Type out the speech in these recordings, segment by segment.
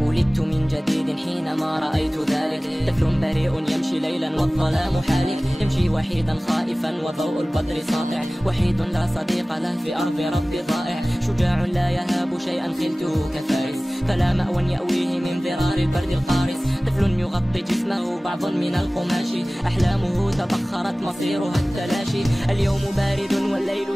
ولدت من جديد حينما رأيت ذلك. طفل بريء يمشي ليلا والظلام حالك. يمشي وحيدا خائفا وضوء البدر ساطع. وحيد لا صديق له في أرض ربي ضائع. شجاع لا يهاب شيئا خلته كفارس. فلا مأوى يأويه من ذرار البرد القارس. طفل يغطي جسمه بعض من القماش. أحلامه تبخرت مصيرها التلاشي. اليوم بارد والليل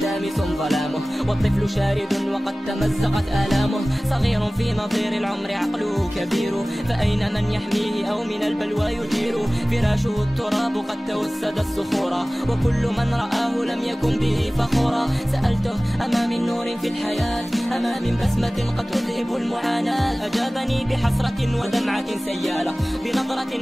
دامس ظلامه. والطفل شارد وقد تمزقت آلامه. صغير في نظير العمر عقله كبير. فأين من يحميه أو من البلوى يجير فراشه التراب قد توسد الصخورا وكل من رآه لم يكن به فخورا سألته أما من نور في الحياة؟ أما من بسمة قد تذهب المعاناة؟ أجابني بحسرة ودمعة سيالة. بنظرة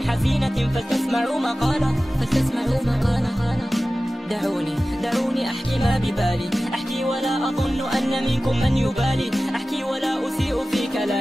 حزينة فلتسمعوا مقالة فلتسمعوا مقالة دعوني دعوني أحكي ما ببالي. أحكي ولا أظن أن منكم من يبالي. أحكي ولا أسيء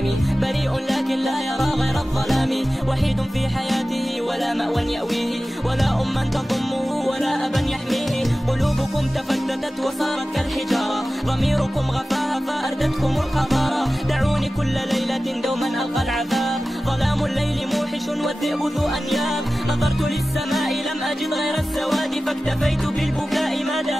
كلامي بريء لكن لا يرى غير الظلام. وحيد في حياته ولا مأوى يأويه. ولا أما تضمه ولا أبا يحميه. قلوبكم تفتتت وصارت كالحجارة. ضميركم غفاها فأردتكم القذارة دعوني كل ليلة دوما ألقى العذاب. ظلام الليل موحش والذئب ذو أنياب. نظرت للسماء لم أجد غير السواد فاكتفيت بالبكاء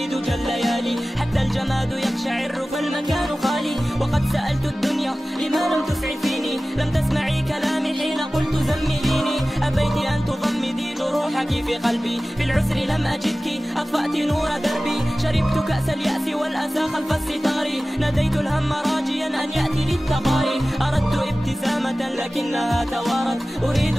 أعاني وحدي في دجى الليالي حتى الجماد يقشعر فالمكان خالي. وقد سألت الدنيا لما لم تسعفيني لم تسمعي كلامي حين قلت زمليني. أبيت أن تضمدي جروحك في قلبي. في العسر لم أجدك أطفأت نور دربي. شربت كأس اليأس والأسى خلف الستار. ناديت الهم راجيا أن يأتي للتقاري. أردت ابتسامة لكنها توارت. أريد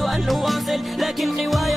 أن أواصل لكن قواي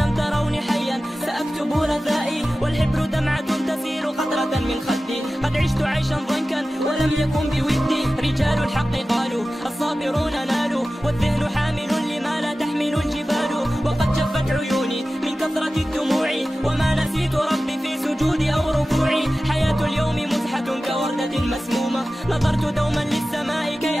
لم تروني حيا سأكتب رثائي والحبر دمعة تسير قطرة من خدي. قد عشت عيشا ضنكا ولم يكن بودي. رجال الحق قالوا الصابرون نالوا والذهن حامل لما لا تحمل الجبال. وقد جفت عيوني من كثرة الدموع وما نسيت ربي في سجودي أو ركوعي. حياة اليوم مزحة كوردة مسمومة. نظرت دوما للسماء كي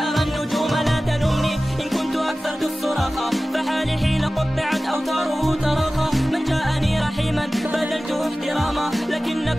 أرى النجوم لا تلومني. إن كنت أكثرت الصراخ فحالي حين قطعت أوتاره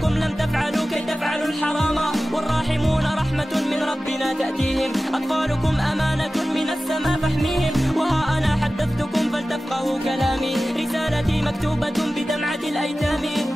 لكنكم لم تفعلوا كي تفعلوا الحرام. والراحمون رحمة من ربنا تأتيهم. أطفالكم أمانة من السماء فاحميهم. وها أنا حدثتكم فلتفقهوا كلامي. رسالتي مكتوبة بدمعة الأيتام.